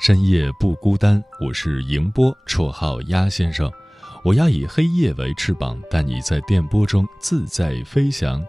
深夜不孤单，我是迎波，绰号鸭先生。我要以黑夜为翅膀，带你在电波中自在飞翔。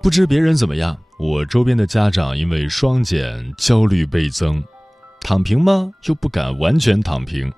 不知别人怎么样，我周边的家长因为双减焦虑倍增，躺平吗？又不敢完全躺平。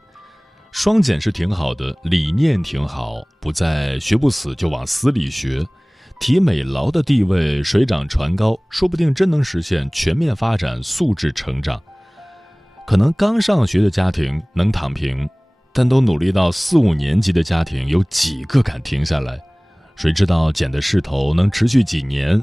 双减是挺好的，理念挺好，不再学不死就往死里学。体美劳的地位水涨船高，说不定真能实现全面发展、素质成长。可能刚上学的家庭能躺平，但都努力到四五年级的家庭，有几个敢停下来？谁知道减的势头能持续几年？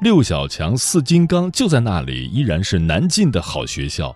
六小强、四金刚就在那里，依然是难进的好学校。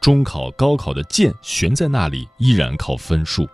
中考、高考的剑悬在那里，依然靠分数。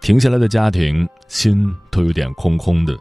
停下来的家庭，心都有点空空的。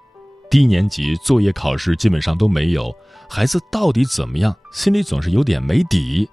低年级作业考试基本上都没有，孩子到底怎么样？心里总是有点没底。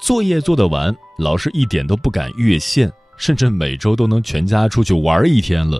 作业做得完，老师一点都不敢越线，甚至每周都能全家出去玩一天了。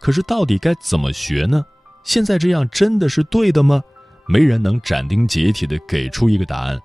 可是到底该怎么学呢？现在这样真的是对的吗？没人能斩钉截铁地给出一个答案。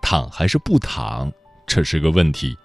躺还是不躺，这是个问题。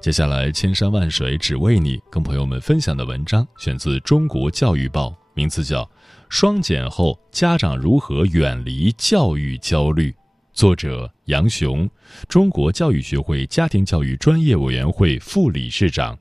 接下来，千山万水只为你，跟朋友们分享的文章选自《中国教育报》。名字叫《双减后家长如何远离教育焦虑》，作者杨雄，中国教育学会家庭教育专业委员会副理事长。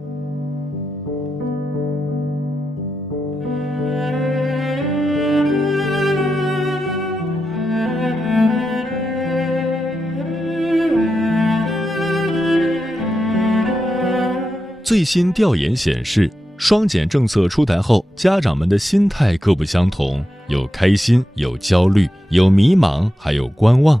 最新调研显示。双减政策出台后，家长们的心态各不相同，有开心，有焦虑，有迷茫，还有观望。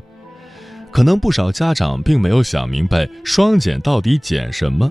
可能不少家长并没有想明白双减到底减什么。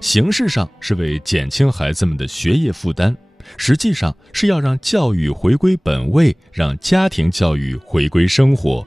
形式上是为减轻孩子们的学业负担，实际上是要让教育回归本位，让家庭教育回归生活。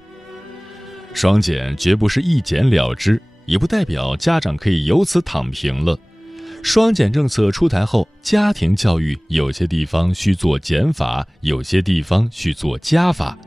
双减绝不是一减了之，也不代表家长可以由此躺平了。双减政策出台后，家庭教育有些地方需做减法，有些地方需做加法。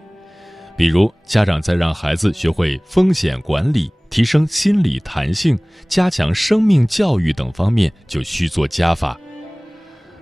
比如，家长在让孩子学会风险管理、提升心理弹性、加强生命教育等方面，就需做加法。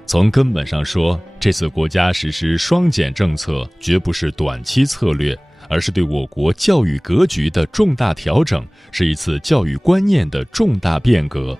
从根本上说，这次国家实施双减政策，绝不是短期策略，而是对我国教育格局的重大调整，是一次教育观念的重大变革。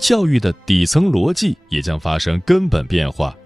教育的底层逻辑也将发生根本变化。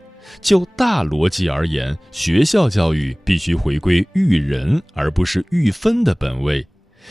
就大逻辑而言，学校教育必须回归育人而不是育分的本位；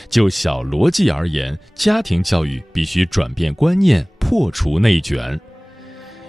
就小逻辑而言，家庭教育必须转变观念，破除内卷。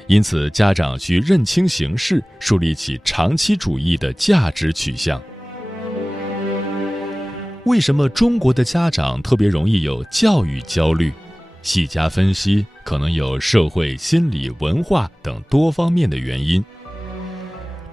因此，家长需认清形势，树立起长期主义的价值取向。为什么中国的家长特别容易有教育焦虑？细加分析，可能有社会、心理、文化等多方面的原因。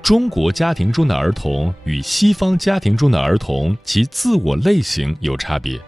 中国家庭中的儿童与西方家庭中的儿童，其自我类型有差别。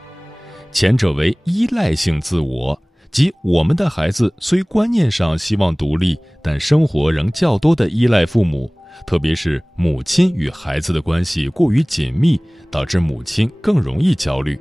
前者为依赖性自我，即我们的孩子虽观念上希望独立，但生活仍较多的依赖父母，特别是母亲与孩子的关系过于紧密，导致母亲更容易焦虑。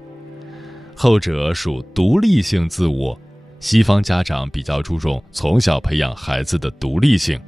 后者属独立性自我，西方家长比较注重从小培养孩子的独立性。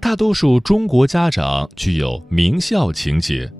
大多数中国家长具有名校情节，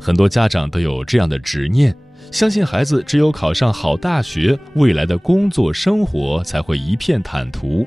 很多家长都有这样的执念：相信孩子只有考上好大学，未来的工作生活才会一片坦途。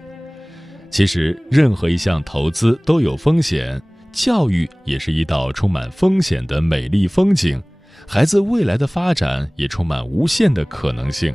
其实，任何一项投资都有风险，教育也是一道充满风险的美丽风景。孩子未来的发展也充满无限的可能性，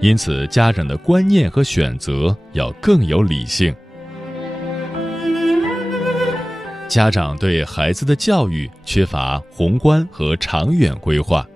因此，家长的观念和选择要更有理性。家长对孩子的教育缺乏宏观和长远规划。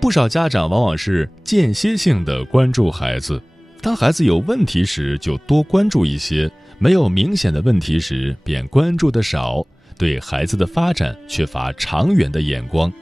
不少家长往往是间歇性的关注孩子，当孩子有问题时就多关注一些，没有明显的问题时便关注的少，对孩子的发展缺乏长远的眼光。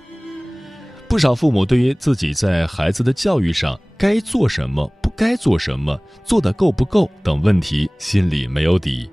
不少父母对于自己在孩子的教育上该做什么、不该做什么、做的够不够等问题心里没有底，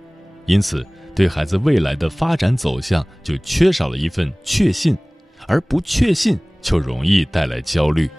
因此对孩子未来的发展走向就缺少了一份确信，而不确信。就容易带来焦虑。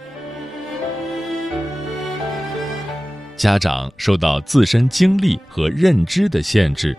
家长受到自身经历和认知的限制，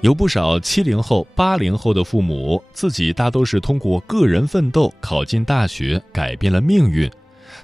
有不少七零后、八零后的父母，自己大都是通过个人奋斗考进大学，改变了命运。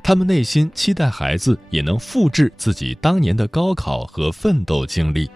他们内心期待孩子也能复制自己当年的高考和奋斗经历。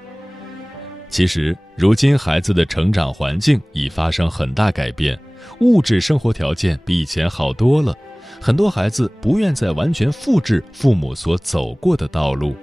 其实，如今孩子的成长环境已发生很大改变。物质生活条件比以前好多了，很多孩子不愿再完全复制父母所走过的道路。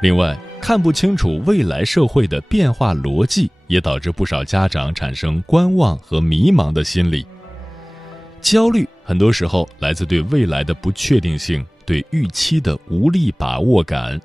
另外，看不清楚未来社会的变化逻辑，也导致不少家长产生观望和迷茫的心理。焦虑很多时候来自对未来的不确定性、对预期的无力把握感。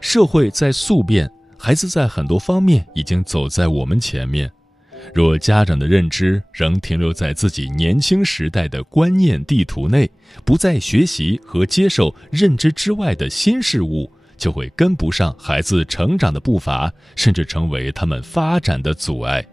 社会在速变，孩子在很多方面已经走在我们前面。若家长的认知仍停留在自己年轻时代的观念地图内，不再学习和接受认知之外的新事物，就会跟不上孩子成长的步伐，甚至成为他们发展的阻碍。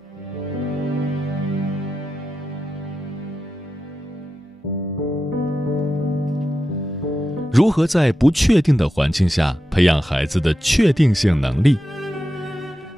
如何在不确定的环境下培养孩子的确定性能力？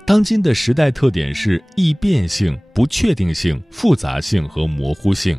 当今的时代特点是易变性、不确定性、复杂性和模糊性，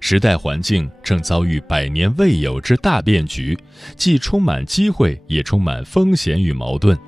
时代环境正遭遇百年未有之大变局，既充满机会，也充满风险与矛盾。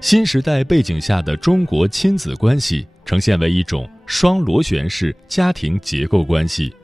新时代背景下的中国亲子关系呈现为一种双螺旋式家庭结构关系，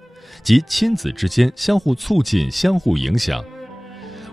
即亲子之间相互促进、相互影响。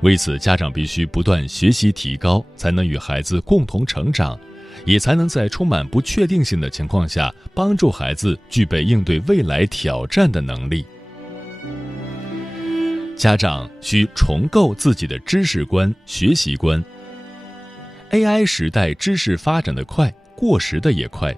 为此，家长必须不断学习提高，才能与孩子共同成长。也才能在充满不确定性的情况下，帮助孩子具备应对未来挑战的能力。家长需重构自己的知识观、学习观。AI 时代知识发展的快，过时的也快。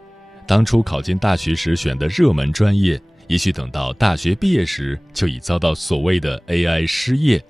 当初考进大学时选的热门专业，也许等到大学毕业时就已遭到所谓的 AI 失业。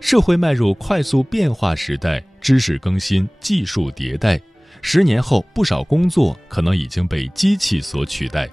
社会迈入快速变化时代，知识更新，技术迭代。十年后，不少工作可能已经被机器所取代。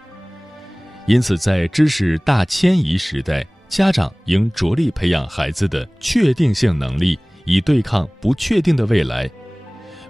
因此，在知识大迁移时代，家长应着力培养孩子的确定性能力，以对抗不确定的未来。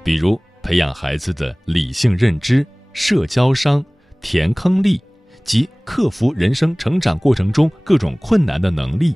比如，培养孩子的理性认知、社交商、填坑力，及克服人生成长过程中各种困难的能力，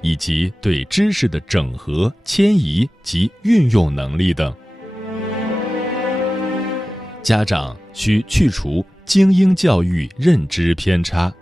以及对知识的整合、迁移及运用能力等。家长需去除精英教育认知偏差。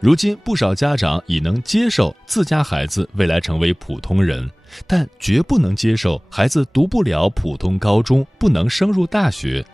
如今，不少家长已能接受自家孩子未来成为普通人，但绝不能接受孩子读不了普通高中，不能升入大学。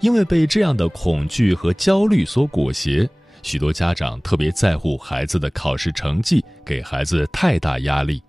因为被这样的恐惧和焦虑所裹挟，许多家长特别在乎孩子的考试成绩，给孩子太大压力。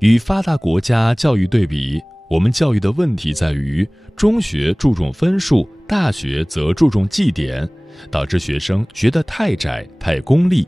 与发达国家教育对比。我们教育的问题在于，中学注重分数，大学则注重绩点，导致学生学得太窄、太功利；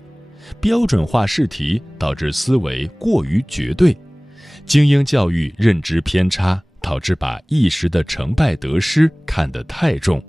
标准化试题导致思维过于绝对；精英教育认知偏差，导致把一时的成败得失看得太重。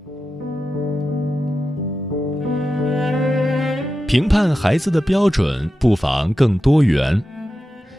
评判孩子的标准不妨更多元。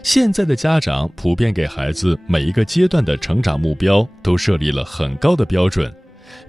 现在的家长普遍给孩子每一个阶段的成长目标都设立了很高的标准，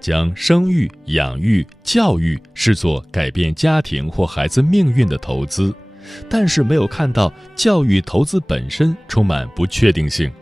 将生育、养育、教育视作改变家庭或孩子命运的投资，但是没有看到教育投资本身充满不确定性。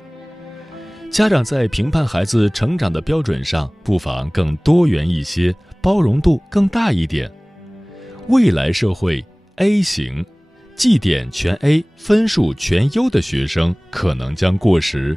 家长在评判孩子成长的标准上，不妨更多元一些，包容度更大一点。未来社会 A 型，绩点全 A、分数全优的学生可能将过时。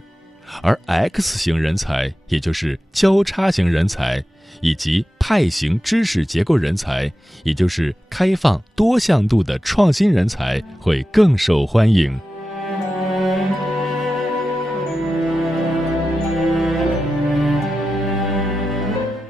而 X 型人才，也就是交叉型人才，以及派型知识结构人才，也就是开放多向度的创新人才，会更受欢迎。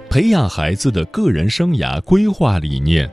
培养孩子的个人生涯规划理念。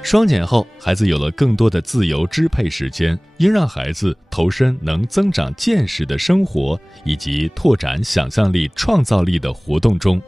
双减后，孩子有了更多的自由支配时间，应让孩子投身能增长见识的生活以及拓展想象力、创造力的活动中；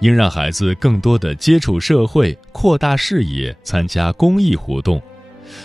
应让孩子更多的接触社会、扩大视野、参加公益活动。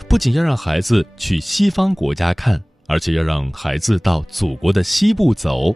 不仅要让孩子去西方国家看，而且要让孩子到祖国的西部走。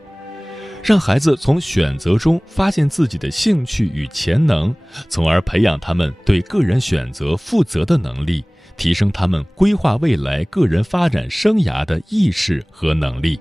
让孩子从选择中发现自己的兴趣与潜能，从而培养他们对个人选择负责的能力，提升他们规划未来个人发展生涯的意识和能力。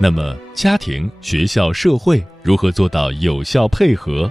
那么，家庭、学校、社会如何做到有效配合？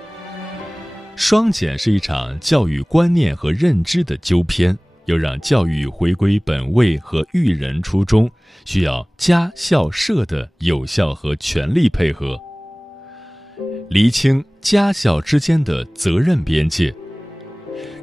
双减是一场教育观念和认知的纠偏。又让教育回归本位和育人初衷，需要家校社的有效和全力配合，厘清家校之间的责任边界。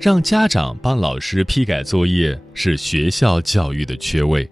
让家长帮老师批改作业是学校教育的缺位，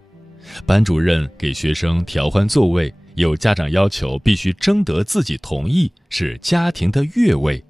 班主任给学生调换座位，有家长要求必须征得自己同意是家庭的越位。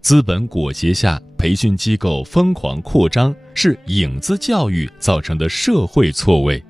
资本裹挟下，培训机构疯狂扩张，是影子教育造成的社会错位。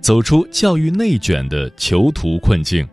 走出教育内卷的囚徒困境。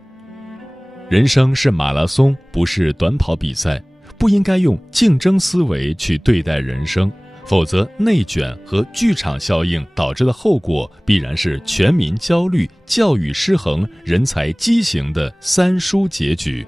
人生是马拉松，不是短跑比赛，不应该用竞争思维去对待人生，否则内卷和剧场效应导致的后果必然是全民焦虑、教育失衡、人才畸形的三输结局。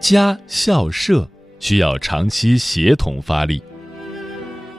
家校社需要长期协同发力，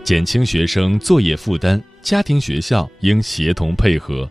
减轻学生作业负担；家庭学校应协同配合，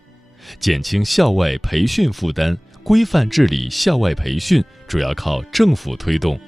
减轻校外培训负担。规范治理校外培训主要靠政府推动，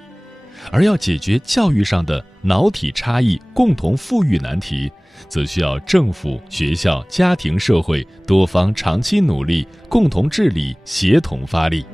而要解决教育上的脑体差异、共同富裕难题，则需要政府、学校、家庭、社会多方长期努力，共同治理，协同发力。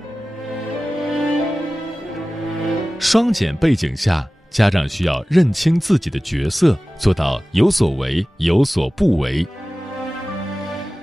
双减背景下，家长需要认清自己的角色，做到有所为有所不为。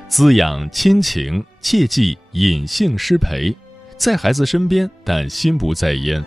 滋养亲情，切忌隐性失陪，在孩子身边，但心不在焉。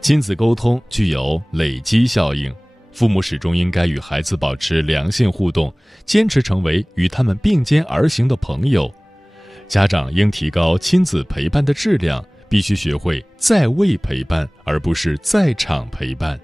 亲子沟通具有累积效应，父母始终应该与孩子保持良性互动，坚持成为与他们并肩而行的朋友。家长应提高亲子陪伴的质量。必须学会在位陪伴，而不是在场陪伴。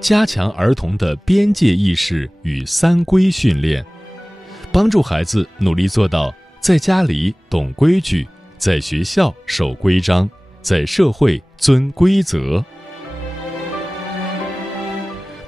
加强儿童的边界意识与三规训练，帮助孩子努力做到在家里懂规矩，在学校守规章，在社会遵规则。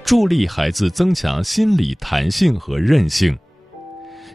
助力孩子增强心理弹性和韧性。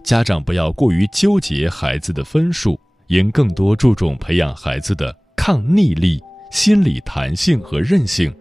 家长不要过于纠结孩子的分数。应更多注重培养孩子的抗逆力、心理弹性和韧性，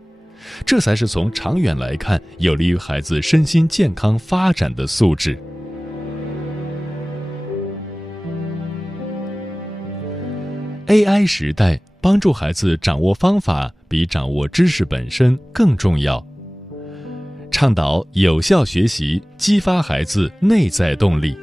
这才是从长远来看有利于孩子身心健康发展的素质。AI 时代，帮助孩子掌握方法比掌握知识本身更重要。倡导有效学习，激发孩子内在动力。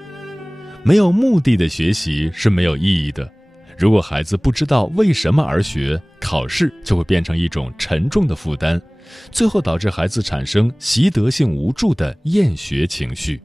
没有目的的学习是没有意义的。如果孩子不知道为什么而学，考试就会变成一种沉重的负担，最后导致孩子产生习得性无助的厌学情绪。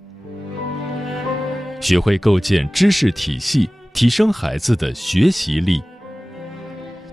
学会构建知识体系，提升孩子的学习力。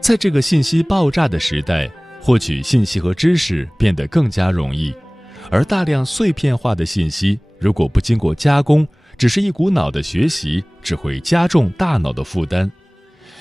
在这个信息爆炸的时代，获取信息和知识变得更加容易，而大量碎片化的信息如果不经过加工，只是一股脑的学习，只会加重大脑的负担。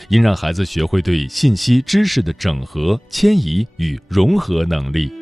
应让孩子学会对信息知识的整合、迁移与融合能力。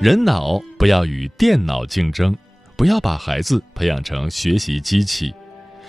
人脑不要与电脑竞争，不要把孩子培养成学习机器，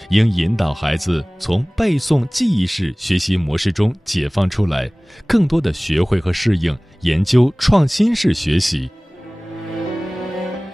应引导孩子从背诵记忆式学习模式中解放出来，更多的学会和适应研究创新式学习。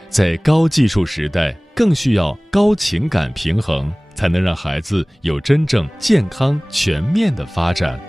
在高技术时代，更需要高情感平衡。才能让孩子有真正健康全面的发展。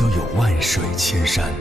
都有万水千山，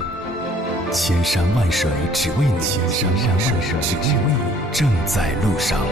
千山万水只为你，千山万水只为你，正在路上。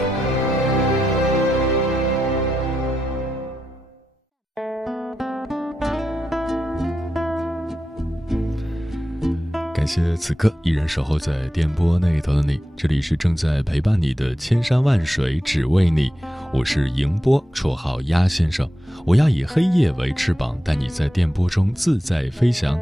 谢此刻依然守候在电波那一头的你，这里是正在陪伴你的千山万水只为你，我是迎波，绰号鸭先生。我要以黑夜为翅膀，带你在电波中自在飞翔。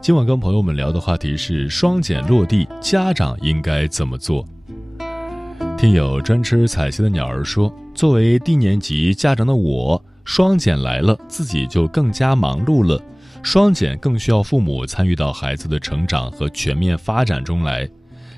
今晚跟朋友们聊的话题是双减落地，家长应该怎么做？听友专吃彩旗的鸟儿说，作为低年级家长的我，双减来了，自己就更加忙碌了。双减更需要父母参与到孩子的成长和全面发展中来。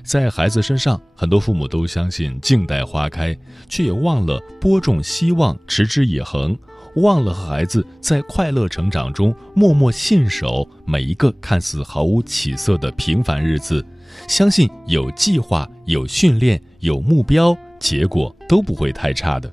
在孩子身上，很多父母都相信静待花开，却也忘了播种希望，持之以恒。忘了和孩子在快乐成长中默默信守每一个看似毫无起色的平凡日子，相信有计划、有训练、有目标，结果都不会太差的。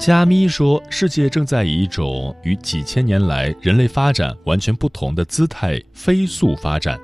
加咪说，世界正在以一种与几千年来人类发展完全不同的姿态飞速发展，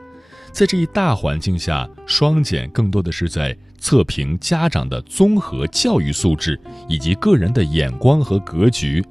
在这一大环境下，双减更多的是在。测评家长的综合教育素质以及个人的眼光和格局。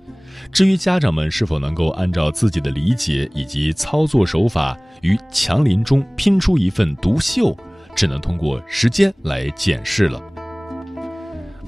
至于家长们是否能够按照自己的理解以及操作手法于强林中拼出一份独秀，只能通过时间来检视了。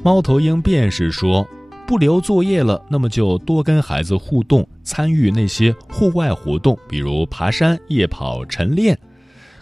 猫头鹰便是说，不留作业了，那么就多跟孩子互动，参与那些户外活动，比如爬山、夜跑、晨练。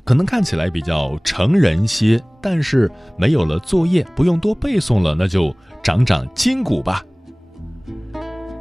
可能看起来比较成人些，但是没有了作业，不用多背诵了，那就长长筋骨吧。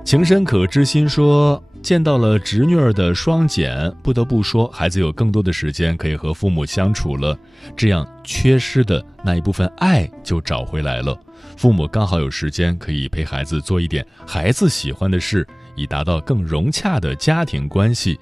情深可知心说，见到了侄女儿的双减，不得不说，孩子有更多的时间可以和父母相处了，这样缺失的那一部分爱就找回来了。父母刚好有时间可以陪孩子做一点孩子喜欢的事，以达到更融洽的家庭关系。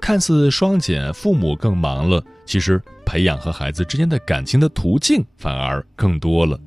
看似双减，父母更忙了。其实，培养和孩子之间的感情的途径反而更多了。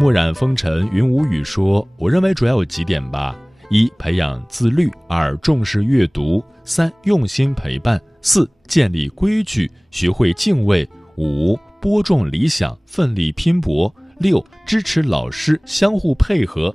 墨染风尘云无语说：“我认为主要有几点吧：一、培养自律；二、重视阅读；三、用心陪伴；四、建立规矩，学会敬畏；五、播种理想，奋力拼搏；六、支持老师，相互配合。”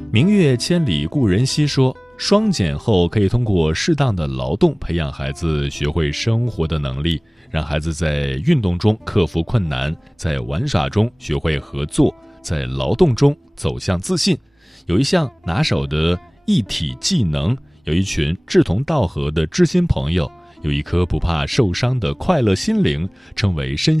明月千里故人西说。双减后，可以通过适当的劳动培养孩子学会生活的能力，让孩子在运动中克服困难，在玩耍中学会合作，在劳动中走向自信，有一项拿手的一体技能，有一群志同道合的知心朋友，有一颗不怕受伤的快乐心灵，成为身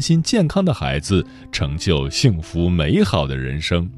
心健康的孩子，成就幸福美好的人生。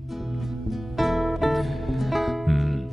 嗯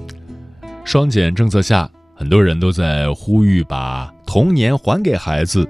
双减政策下，很多人都在呼吁把童年还给孩子。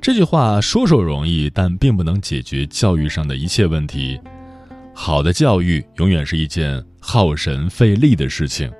这句话说说容易，但并不能解决教育上的一切问题。好的教育永远是一件耗神费力的事情。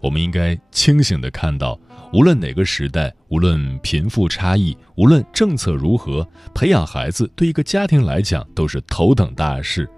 我们应该清醒地看到，无论哪个时代，无论贫富差异，无论政策如何，培养孩子对一个家庭来讲都是头等大事。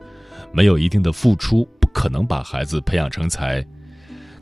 没有一定的付出，不可能把孩子培养成才。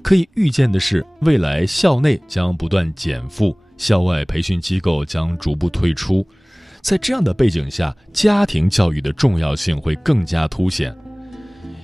可以预见的是，未来校内将不断减负，校外培训机构将逐步退出，在这样的背景下，家庭教育的重要性会更加凸显。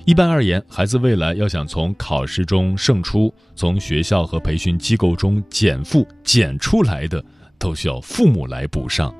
一般而言，孩子未来要想从考试中胜出，从学校和培训机构中减负减出来的，都需要父母来补上。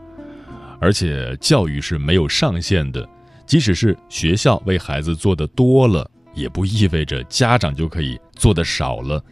而且，教育是没有上限的，即使是学校为孩子做的多了，也不意味着家长就可以做的少了；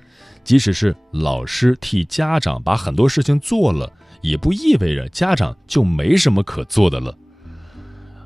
即使是老师替家长把很多事情做了，也不意味着家长就没什么可做的了。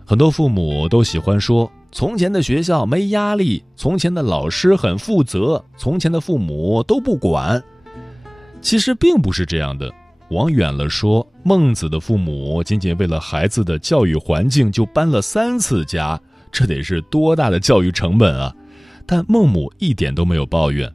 很多父母都喜欢说。从前的学校没压力，从前的老师很负责，从前的父母都不管。其实并不是这样的。往远了说，孟子的父母仅仅为了孩子的教育环境就搬了三次家，这得是多大的教育成本啊！但孟母一点都没有抱怨。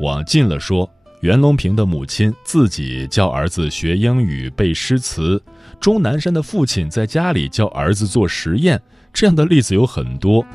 往近了说，袁隆平的母亲自己教儿子学英语、背诗词；钟南山的父亲在家里教儿子做实验。这样的例子有很多，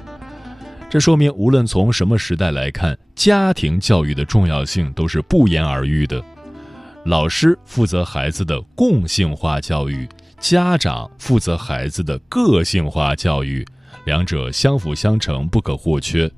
这说明无论从什么时代来看，家庭教育的重要性都是不言而喻的。老师负责孩子的共性化教育，家长负责孩子的个性化教育，两者相辅相成，不可或缺。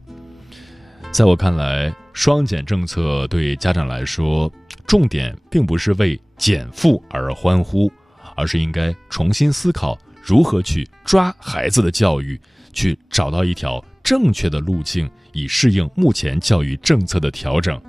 在我看来，双减政策对家长来说，重点并不是为减负而欢呼，而是应该重新思考。如何去抓孩子的教育，去找到一条正确的路径，以适应目前教育政策的调整。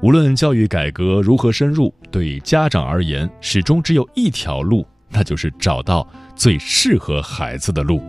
无论教育改革如何深入，对家长而言，始终只有一条路，那就是找到最适合孩子的路。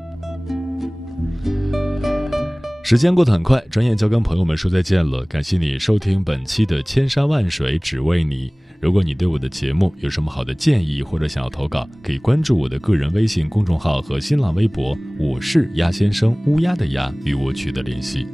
时间过得很快，转眼就跟朋友们说再见了。感谢你收听本期的《千山万水只为你》。如果你对我的节目有什么好的建议，或者想要投稿，可以关注我的个人微信公众号和新浪微博，我是鸭先生乌鸦的鸭，与我取得联系。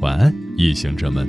晚安，夜行者们。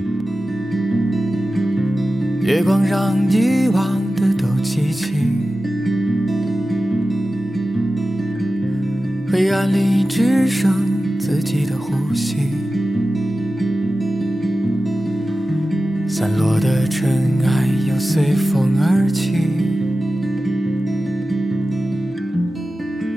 月光让遗忘的都记起，黑暗里只剩自己的呼吸。散落的尘埃又随风而起，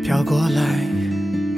飘过来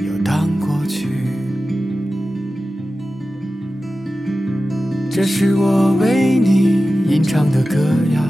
又荡过去。这是我为你吟唱的歌谣，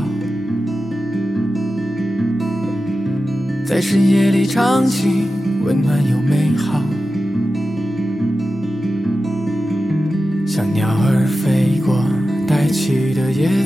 在深夜里唱起，温暖又美好，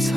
草，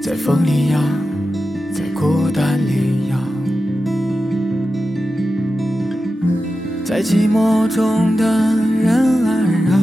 在风里摇，在孤单里摇，在寂寞中的人儿啊，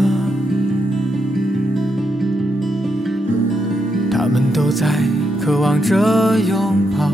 他们都在渴望着拥抱，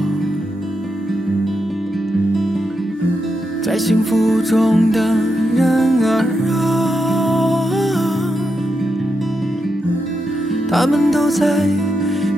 在幸福中的人儿啊。他们都在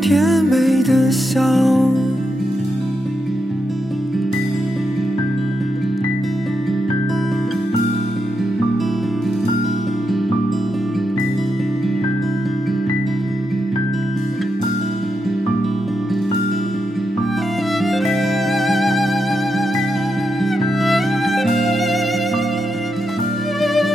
甜美的笑。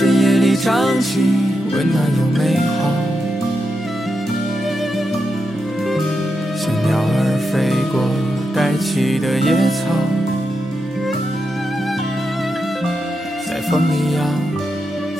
深夜里唱起，温暖又美好，像鸟儿飞过带起的野草，在风里摇，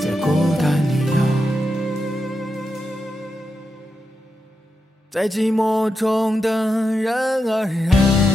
在孤单里摇。在寂寞中的人儿啊，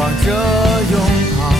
望着拥抱，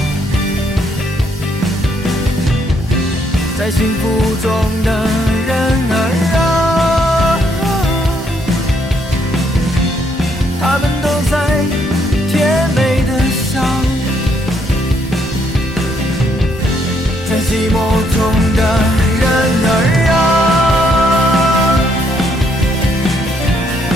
在幸福中的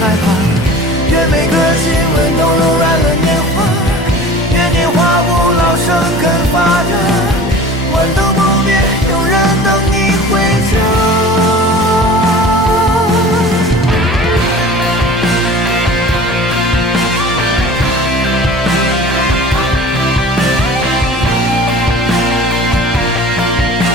害怕，愿每个亲吻都柔软。